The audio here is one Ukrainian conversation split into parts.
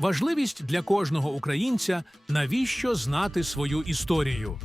Важливість для кожного українця навіщо знати свою історію.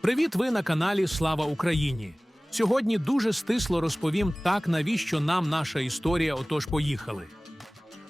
Привіт, ви на каналі Слава Україні. Сьогодні дуже стисло розповім так, навіщо нам наша історія. Отож, поїхали.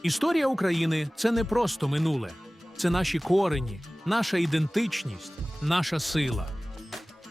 Історія України це не просто минуле, це наші корені, наша ідентичність, наша сила.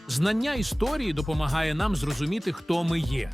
Знання історії допомагає нам зрозуміти, хто ми є.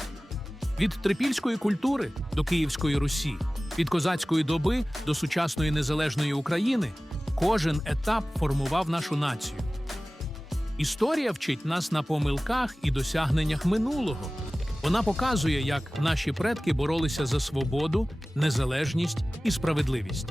Від трипільської культури до Київської Русі, від козацької доби до сучасної незалежної України кожен етап формував нашу націю. Історія вчить нас на помилках і досягненнях минулого. Вона показує, як наші предки боролися за свободу, незалежність і справедливість.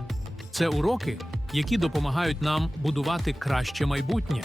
Це уроки, які допомагають нам будувати краще майбутнє.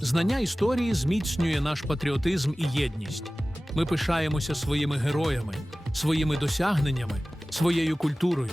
Знання історії зміцнює наш патріотизм і єдність. Ми пишаємося своїми героями, своїми досягненнями, своєю культурою.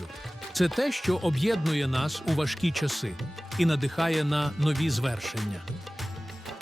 Це те, що об'єднує нас у важкі часи і надихає на нові звершення.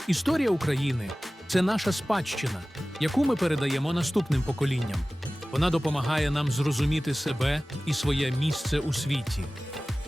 Історія України це наша спадщина, яку ми передаємо наступним поколінням. Вона допомагає нам зрозуміти себе і своє місце у світі.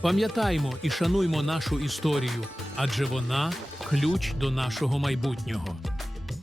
Пам'ятаймо і шануймо нашу історію, адже вона ключ до нашого майбутнього.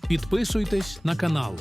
Підписуйтесь на канал,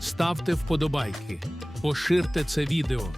ставте вподобайки, поширте це відео.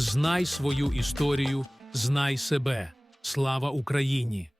Знай свою історію, знай себе. Слава Україні!